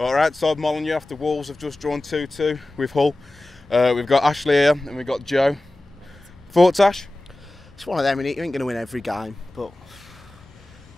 All right, outside Molineux after Wolves have just drawn 2 2 with Hull. Uh, we've got Ashley here and we've got Joe. Thoughts, Ash? It's one of them, innit? You ain't going to win every game, but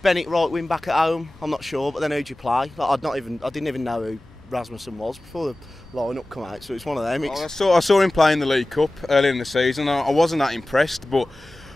Bennett right win back at home. I'm not sure, but then who'd you play? Like, I'd not even, I didn't even know who Rasmussen was before the lineup come out. So it's one of them. It's, I saw I saw him playing the League Cup early in the season. I, I wasn't that impressed, but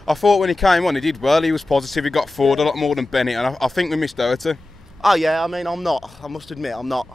I thought when he came on, he did well. He was positive. He got forward a lot more than Bennett, and I, I think we missed Doherty. Oh yeah, I mean, I'm not. I must admit, I'm not.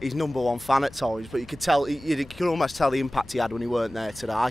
His number one fan at times, but you could tell. You, could almost tell the impact he had when he weren't there today,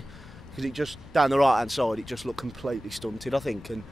because it just down the right hand side, it just looked completely stunted. I think, and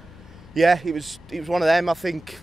yeah, it was. It was one of them. I think.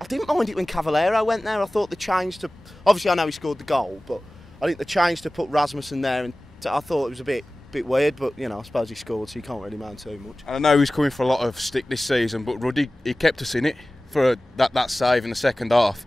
I didn't mind it when Cavaleiro went there. I thought the change to. Obviously, I know he scored the goal, but I think the change to put Rasmussen there, and I thought it was a bit bit weird. But you know, I suppose he scored, so you can't really mind too much. And I know he's coming for a lot of stick this season, but Ruddy he kept us in it for that that save in the second half.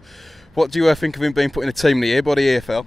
What do you uh, think of him being put in a team of the year by the EFL?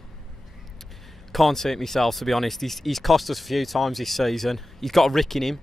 Can't see it myself, to be honest. He's, he's cost us a few times this season. He's got a rick in him.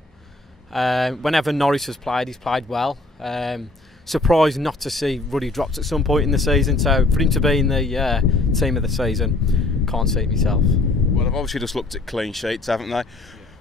Um, whenever Norris has played, he's played well. Um, surprised not to see Ruddy dropped at some point in the season. So for him to be in the uh, team of the season, can't see it myself. Well, they've obviously just looked at clean sheets, haven't they?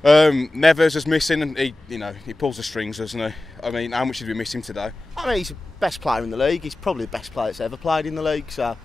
Um, Neves is missing, and he, you know, he pulls the strings, doesn't he? I mean, how much did we miss him today? I mean, he's the best player in the league. He's probably the best player that's ever played in the league. So,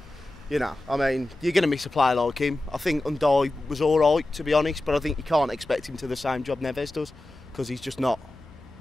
you know, I mean, you're going to miss a player like him. I think N'Diaye was all right, to be honest, but I think you can't expect him to do the same job Neves does because he's just not.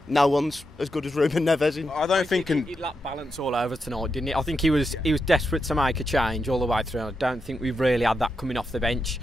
No one's as good as Ruben Neves. In. I don't think. he, he lacked balance all over tonight, didn't he? I think he was he was desperate to make a change all the way through. I don't think we've really had that coming off the bench.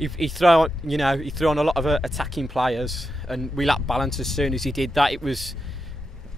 He, he threw on, you know, he threw on a lot of uh, attacking players, and we lacked balance as soon as he did that. It was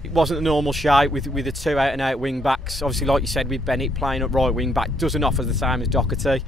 it wasn't a normal shape with with the two out and out wing backs. Obviously, like you said, with Bennett playing at right wing back, doesn't offer the same as Doherty.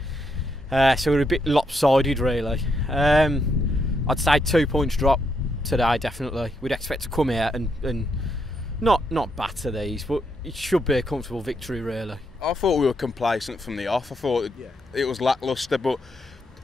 Uh, so we're a bit lopsided, really. Um, I'd say two points drop today, definitely. We'd expect to come here and, and not not batter these, but it should be a comfortable victory, really. I thought we were complacent from the off. I thought yeah. it was lacklustre, but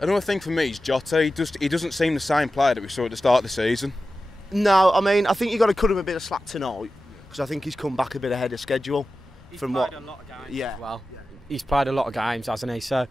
another thing for me is Jota. He just he doesn't seem the same player that we saw at the start of the season. No, I mean I think you've got to cut him a bit of slack tonight because I think he's come back a bit ahead of schedule. He's from played what? a lot of games Yeah. as well. He's played a lot of games, hasn't he? So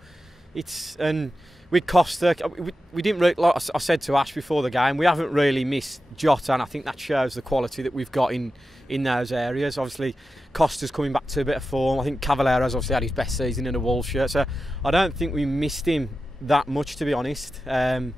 it's and with Costa, uh, we, we didn't really, like I said to Ash before the game, we haven't really missed Jota, and I think that shows the quality that we've got in in those areas. Obviously, Costa's coming back to a bit of form. I think Cavaleiro's obviously had his best season in a Wolves shirt, so I don't think we missed him that much, to be honest. Um,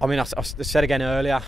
I mean, I, I said again earlier,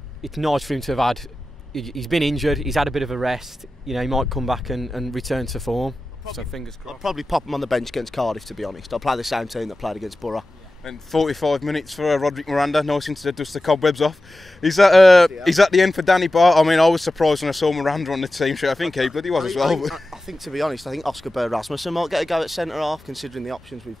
it's nice for him to have had. He's been injured. He's had a bit of a rest. You know, he might come back and, and return to form. so fingers crossed. I'll probably pop him on the bench against Cardiff. To be honest, I'll play the same team that played against Borough. And 45 minutes for uh, Roderick Miranda, nice to dust the cobwebs off. Is that uh, Yeah. is that the end for Danny Batth? I mean, I was surprised when I saw Miranda on the team sheet. I think he bloody was I as well. I, I think, to be honest, I think Oskar Buur Rasmussen might get a go at centre half, considering the options we've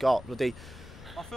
got. Bloody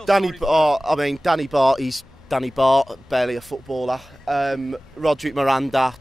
Danny Batth. I mean, Danny Batth. He's Danny Batth, barely a footballer. Um, Roderick Miranda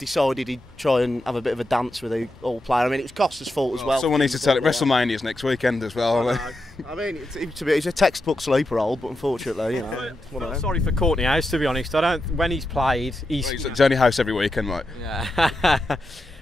decided he'd try and have a bit of a dance with the all player. I mean, it was Costa's fault as well. Someone needs to tell it. Well, WrestleMania's next weekend as well. I. I mean, it's, it's, a bit, it's a textbut sleeper role, but unfortunately, you know, it's one I'm sorry for Kortney Hause, to be honest. I don't. When he's played, he's. It's it's only house every weekend, right? Yeah.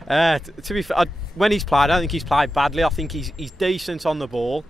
uh, to be fair, I, when he's played, I don't think he's played badly. I think he's he's decent on the ball.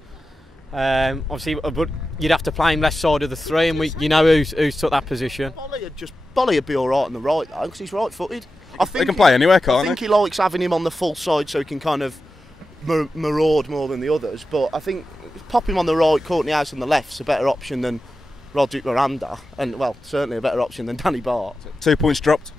Um, obviously, uh, but you'd have to play him left side of the three, and we, you know who's who's took that position. Boly would just Boly would be all right on the right though, because he's right-footed. I think They can play anywhere, can't he? I think they? he likes having him on the full side so he can kind of mar- maraud more than the others. But I think pop him on the right, Kortney Hause on the left's a better option than Roderick Miranda, and well, certainly a better option than Danny Batth. Two points dropped.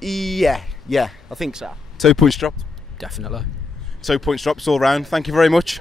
Yeah, yeah, I think so. Two points dropped. Definitely. Two points dropped all round. Thank you very much.